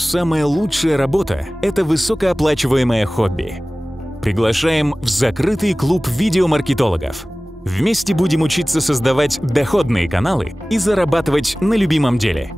Самая лучшая работа – это высокооплачиваемое хобби. Приглашаем в закрытый клуб видеомаркетологов. Вместе будем учиться создавать доходные каналы и зарабатывать на любимом деле.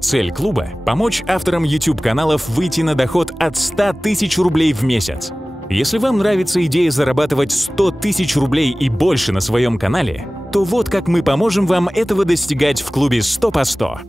Цель клуба – помочь авторам YouTube-каналов выйти на доход от 100 тысяч рублей в месяц. Если вам нравится идея зарабатывать 100 тысяч рублей и больше на своем канале, то вот как мы поможем вам этого достигать в клубе 100 по 100.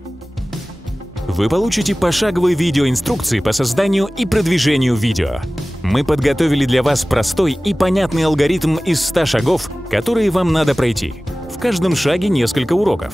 Вы получите пошаговые видеоинструкции по созданию и продвижению видео. Мы подготовили для вас простой и понятный алгоритм из 100 шагов, которые вам надо пройти. В каждом шаге несколько уроков.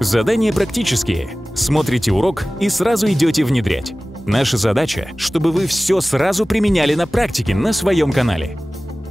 Задания практические. Смотрите урок и сразу идете внедрять. Наша задача, чтобы вы все сразу применяли на практике на своем канале.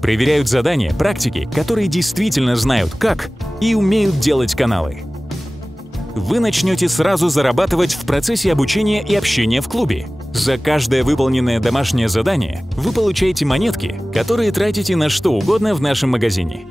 Проверяют задания практики, которые действительно знают как и умеют делать каналы. Вы начнете сразу зарабатывать в процессе обучения и общения в клубе. За каждое выполненное домашнее задание вы получаете монетки, которые тратите на что угодно в нашем магазине.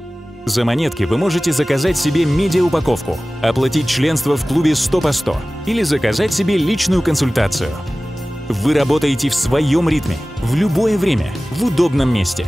За монетки вы можете заказать себе медиаупаковку, оплатить членство в клубе 100 по 100 или заказать себе личную консультацию – вы работаете в своем ритме, в любое время, в удобном месте.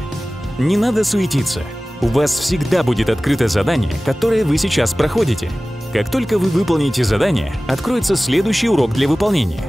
Не надо суетиться. У вас всегда будет открыто задание, которое вы сейчас проходите. Как только вы выполните задание, откроется следующий урок для выполнения.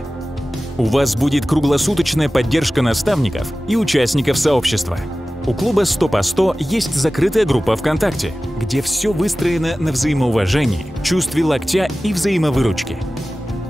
У вас будет круглосуточная поддержка наставников и участников сообщества. У клуба 100 по 100 есть закрытая группа ВКонтакте, где все выстроено на взаимоуважении, чувстве локтя и взаимовыручке.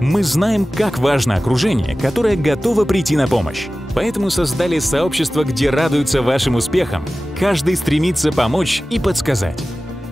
Мы знаем, как важно окружение, которое готово прийти на помощь. Поэтому создали сообщество, где радуются вашим успехам. Каждый стремится помочь и подсказать.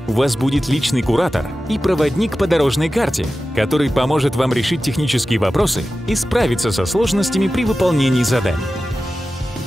У вас будет личный куратор и проводник по дорожной карте, который поможет вам решить технические вопросы и справиться со сложностями при выполнении заданий.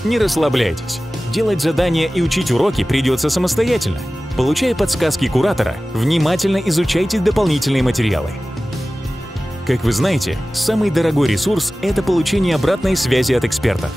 Не расслабляйтесь. Делать задания и учить уроки придется самостоятельно. Получая подсказки куратора, внимательно изучайте дополнительные материалы. Как вы знаете, самый дорогой ресурс – это получение обратной связи от экспертов.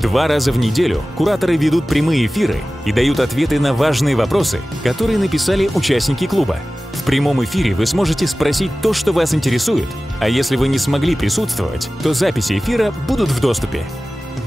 Два раза в неделю кураторы ведут прямые эфиры и дают ответы на важные вопросы, которые написали участники клуба. В прямом эфире вы сможете спросить то, что вас интересует, а если вы не смогли присутствовать, то записи эфира будут в доступе.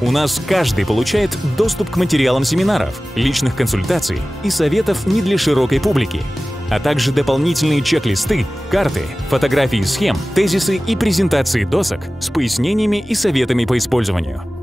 У нас каждый получает доступ к материалам семинаров, личных консультаций и советов не для широкой публики, а также дополнительные чек-листы, карты, фотографии схем, тезисы и презентации досок с пояснениями и советами по использованию.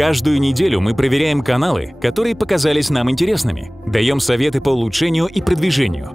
Каждую неделю мы проверяем каналы, которые показались нам интересными, даем советы по улучшению и продвижению.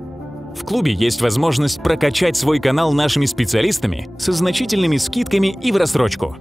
В клубе есть возможность прокачать свой канал нашими специалистами со значительными скидками и в рассрочку.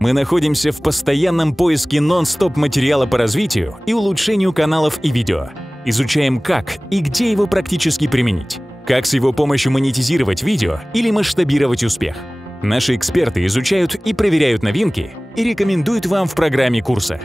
Мы находимся в постоянном поиске нон-стоп материала по развитию и улучшению каналов и видео. Изучаем как и где его практически применить, как с его помощью монетизировать видео или масштабировать успех. Наши эксперты изучают и проверяют новинки и рекомендуют вам в программе курса.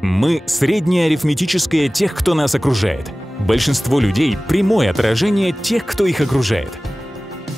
Мы – среднее арифметическое тех, кто нас окружает. Большинство людей – прямое отражение тех, кто их окружает.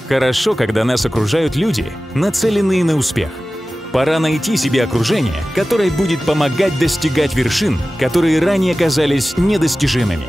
Хорошо, когда нас окружают люди, нацеленные на успех. Пора найти себе окружение, которое будет помогать достигать вершин, которые ранее казались недостижимыми.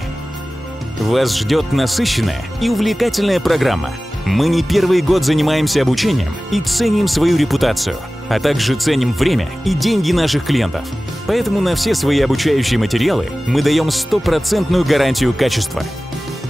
Вас ждет насыщенная и увлекательная программа. Мы не первый год занимаемся обучением и ценим свою репутацию, а также ценим время и деньги наших клиентов. Поэтому на все свои обучающие материалы мы даем стопроцентную гарантию качества –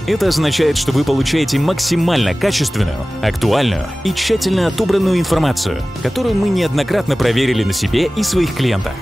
это означает, что вы получаете максимально качественную, актуальную и тщательно отобранную информацию, которую мы неоднократно проверили на себе и своих клиентах.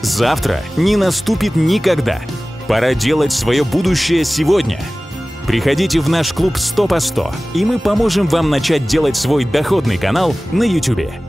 Завтра не наступит никогда. Пора делать свое будущее сегодня. Приходите в наш клуб 100 по 100, и мы поможем вам начать делать свой доходный канал на YouTube.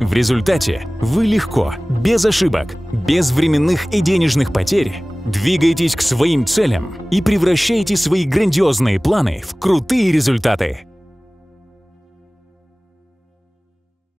В результате вы легко, без ошибок, без временных и денежных потерь Двигайтесь к своим целям и превращайте свои грандиозные планы в крутые результаты.